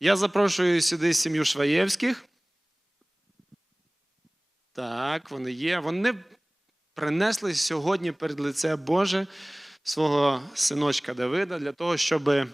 Я запрошую сюди сім'ю Шваєвських. Так, вони є. Вони принесли сьогодні перед лице Боже свого синочка Давида для того, щоб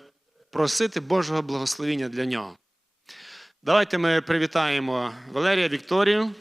просити Божого благословіння для нього. Давайте ми привітаємо Валерія Вікторію.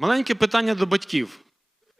Маленьке питання до батьків.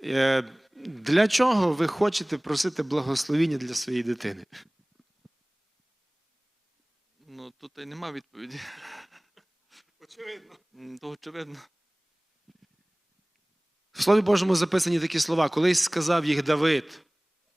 Е, Для чого ви хочете просити благословіння для своєї дитини? Ну, тут і нема відповіді. Очевидно. То очевидно. В Слові Божому записані такі слова. Колись сказав їх Давид: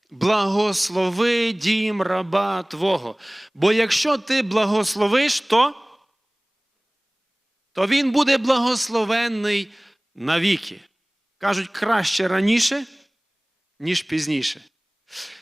Благослови дім раба Твого. Бо якщо ти благословиш, то, то він буде благословенний навіки. Кажуть, краще раніше, ніж пізніше.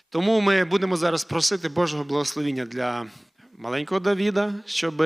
Тому ми будемо зараз просити Божого благословіння для маленького Давіда, щоб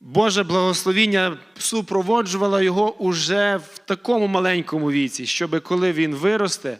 Боже благословіння супроводжувало його уже в такому маленькому віці, щоб коли він виросте,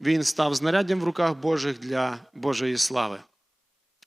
він став знаряддям в руках Божих для Божої слави.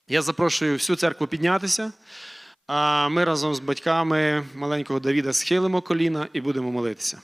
Я запрошую всю церкву піднятися, а ми разом з батьками маленького Давіда схилимо коліна і будемо молитися.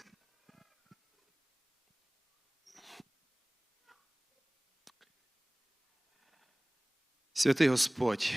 Святий Господь,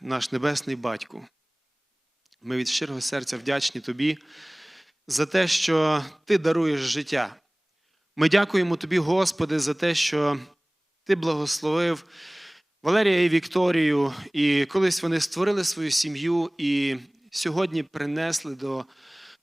наш небесний батько. Ми від щирого серця вдячні Тобі за те, що Ти даруєш життя. Ми дякуємо Тобі, Господи, за те, що Ти благословив Валерія і Вікторію, і колись вони створили свою сім'ю і сьогодні принесли до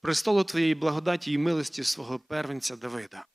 престолу Твоєї благодаті і милості свого первенця Давида.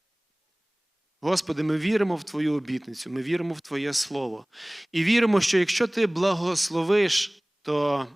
Господи, ми віримо в Твою обітницю, ми віримо в Твоє Слово. І віримо, що якщо Ти благословиш, то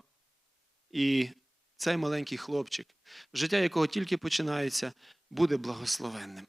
і цей маленький хлопчик, життя якого тільки починається, буде благословенним.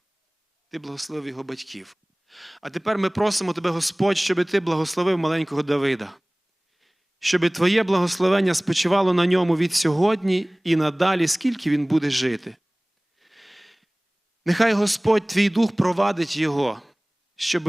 Ти благословив його батьків. А тепер ми просимо тебе, Господь, щоб ти благословив маленького Давида, щоб твоє благословення спочивало на ньому від сьогодні і надалі, скільки він буде жити. Нехай Господь твій дух провадить його, щоб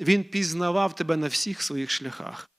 він пізнавав тебе на всіх своїх шляхах.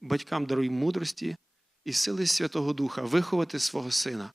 Батькам даруй мудрості і сили Святого Духа виховати свого сина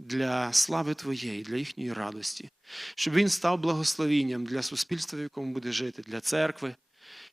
для слави Твоєї, для їхньої радості, щоб він став благословінням для суспільства, в якому буде жити, для церкви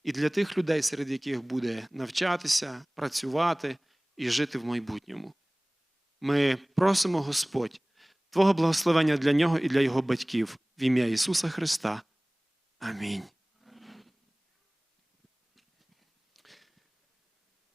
і для тих людей, серед яких буде навчатися, працювати і жити в майбутньому. Ми просимо, Господь, Твого благословення для нього і для його батьків в ім'я Ісуса Христа. Амінь.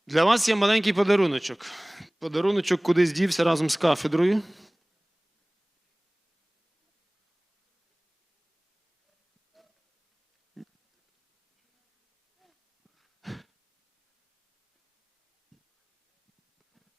Для вас є маленький подаруночок. Подаруночок кудись дівся разом з кафедрою.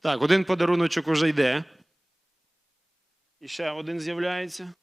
Так, один подаруночок уже йде. І ще один з'являється.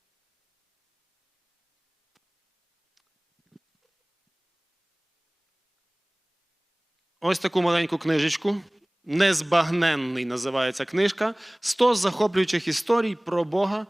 Ось таку маленьку книжечку. Незбагненний називається книжка. 100 захоплюючих історій про Бога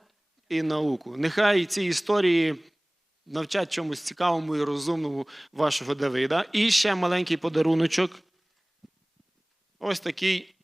і науку. Нехай ці історії навчать чомусь цікавому і розумному вашого Давида. І ще маленький подаруночок. Ось такий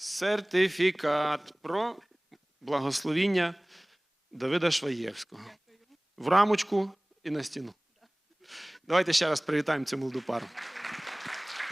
сертифікат про благословіння Давида Шваєвського. В рамочку і на стіну. Давайте ще раз привітаємо цю молоду пару.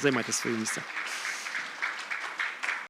Займайте свої місця.